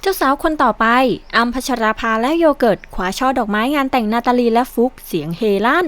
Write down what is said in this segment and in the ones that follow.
เจ้าสาวคนต่อไปอัมพชราภาและโยเกิร์ตขวาช่อดอกไม้งานแต่งนาตาลีและฟุกเสียงเฮลั่น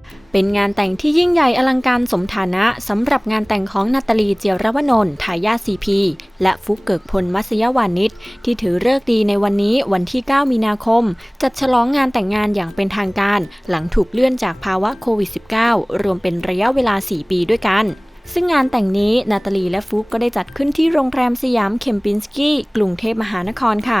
เป็นงานแต่งที่ยิ่งใหญ่อลังการสมฐานะสำหรับงานแต่งของนาตาลีเจียรวนนท์ทายาทซีพีและฟุกเกิกพลมัสยวานิชที่ถือเลิกดีในวันนี้วันที่ 9 มีนาคม จัดฉลองงานแต่งงานอย่างเป็นทางการ หลังถูกเลื่อนจากภาวะโควิด -19 รวมเป็นระยะเวลา 4 ปีด้วยกัน ซึ่งงานแต่งนี้นาตาลีและฟุกก็ได้จัดขึ้นที่โรงแรมสยามเคมปินสกี้กรุงเทพมหานครค่ะ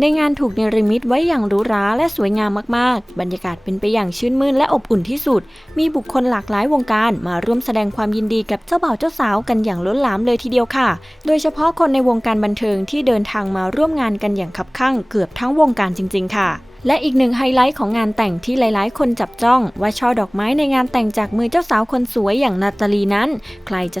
ในงานถูกเนรมิตไว้อย่างหรูหราและสวยงามมากๆ บรรยากาศเป็นไปอย่างชื่นมื่นและอบอุ่นที่สุด มีบุคคลหลากหลายวงการมาร่วมแสดงความยินดีกับเจ้าบ่าวเจ้าสาวกันอย่างล้นหลามเลยทีเดียวค่ะ โดยเฉพาะคนในวงการบันเทิงที่เดินทางมาร่วมงานกันอย่างคับคั่งเกือบทั้งวงการจริง ๆ ค่ะ และอีกหนึ่งไฮไลท์ของงานแต่งที่หลายๆ คนจับจ้อง ว่าช่อดอกไม้ในงานแต่งจากมือเจ้าสาวคนสวยอย่างนาตาลีนั้น ใครจะ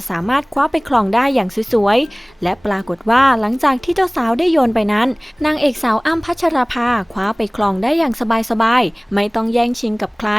สามารถคว้าไปครองได้อย่างสวยๆ และปรากฏว่าหลังจากที่เจ้าสาวได้โยนไปนั้น นางเอกสาวอ้ำพัชราภาคว้าไปครองได้อย่างสบายๆ ไม่ต้องแย่งชิงกับใคร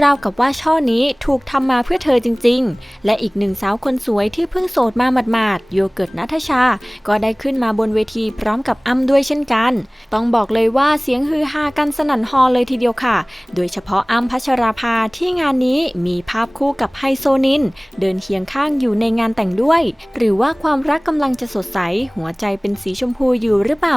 ราวกับว่าช่อนี้ถูกทำมาเพื่อเธอจริง ๆ และอีกหนึ่งสาวคนสวยที่เพิ่งโสดมาหมาดๆโยเกิร์ตนัทชา ก็ได้ขึ้นมาบนเวทีพร้อมกับอ้ำด้วยเช่นกัน ต้องบอกเลยว่าเสียงฮือฮากันสนั่นฮอเลยทีเดียวค่ะ โดยเฉพาะอ้ำพัชราภาที่งานนี้มีภาพคู่กับไฮโซนิน เดินเคียงข้างอยู่ในงานแต่งด้วย หรือว่าความรักกำลังจะสดใส หัวใจเป็นสีชมพูอยู่หรือเปล่า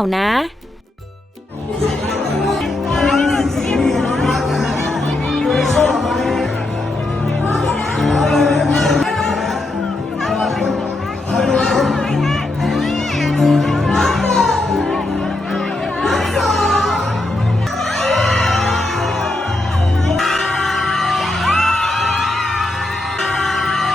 นะ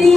ดี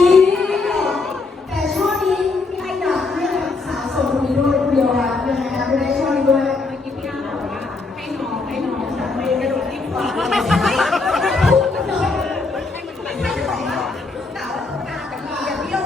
แต่ช่วงนี้ให้ดับให้กับสาวสมนี้ด้วยคนเดียวแล้วยังไงนะไม่ได้ช่วงนี้ด้วยเมื่อกี้พี่อ้ำบอกให้หน้องสามเรกระโดดที่ขวาไม่ใช่พูดกันไม่ใช่อกว่าแต่ว่าต้องกากันมาอย่าเบี้ยว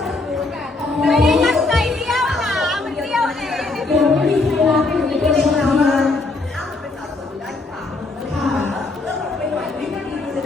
ไม่ได้ตั้งใจเบี้ยวค่ะมันเบี้ยวเองเดี๋ยวไม่มีเวลาไปอยู่ในเกมแล้วมาอ้ำเป็นสาวโสดได้วาค่ะเรื่องไปหน่อยไม่ได้ดีเลย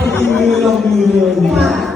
จริงๆมือลงมือเลยนะ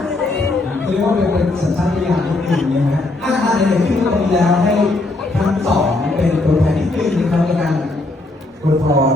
เรียกว่าเป็นสัญชาตญาณนิดนึงนะฮะอาหารในที่เรามีแล้วให้ทั้งสองเป็นตัวแทนที่หนึ่งนะครับในการอวยพร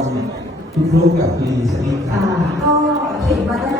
ทุกลูกกับดีสนิทครัอ่าบก็เห็นมาตั้งแต่วันแรกที่ขึ้นสีเลยขึ้นดี